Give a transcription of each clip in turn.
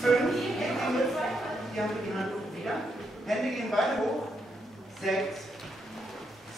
fünf, die Hand die Hand unten wieder. Hände gehen beide hoch. Sechs,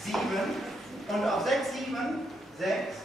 sieben. Und auf sechs, sieben, sechs,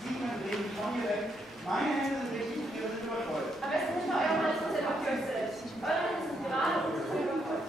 sieben drehen von mir weg. Meine Hände sind richtig, ihre sind übersteuert. Am besten nicht nur euer Mann, sonst ihr auf euch selbst. Eure Hände sind gerade und sind über euch.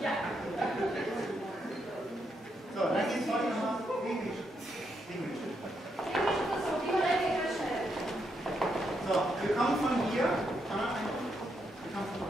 Ja. So, dann geht's heute nochmal gegen mich. Gegen mich. So, die Modelle ganz schnell. So, wir kommen von hier. Anna, ein- Wir kommen von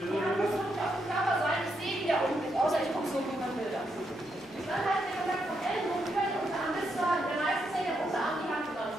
Die Hand muss wirklich auf dem Körper sein. Ich sehe die da unten nicht, außer ich gucke so über mein Bilder. Dann halten wir Kontakt vom Ellenbogen, können den Unterarm bis zur Hand. Der meiste zählt der Unterarm die Hand dran.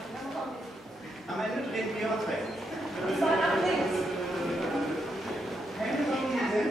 Am Ende drehen wir uns weg. Und zwar nach links. Hände gegen den Sinn.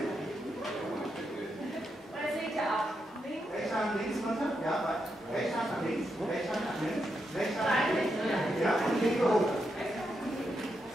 Und jetzt legt ihr ab. Links. Rechte Hand links runter. Ja, weit. Rechte Hand nach links. Rechte Hand nach links. Rechte Hand nach links. Ja, und linke hoch.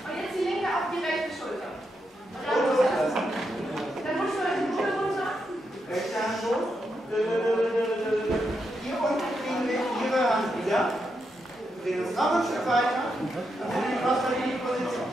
Und jetzt die linke auf die rechte Schulter. Und dann Und loslassen. loslassen. Dann rutscht euch die Buckel runter. Rechte Hand hoch. Hier unten kriegen wir Ihre Hand wieder. Wir drehen uns noch ein Stück weiter. Und sind in die Crossbody-Position.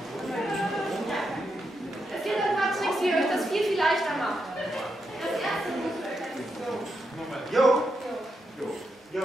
Es gibt ein paar Tricks, wie euch das viel, viel leichter macht. Das erste Jo. Jo. Jo.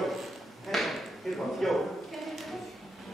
Jo.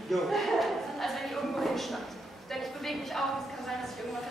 Jo. sind, als wenn ihr irgendwo hinschnappt. Denn ich bewege mich auch und es kann sein, dass ich irgendwann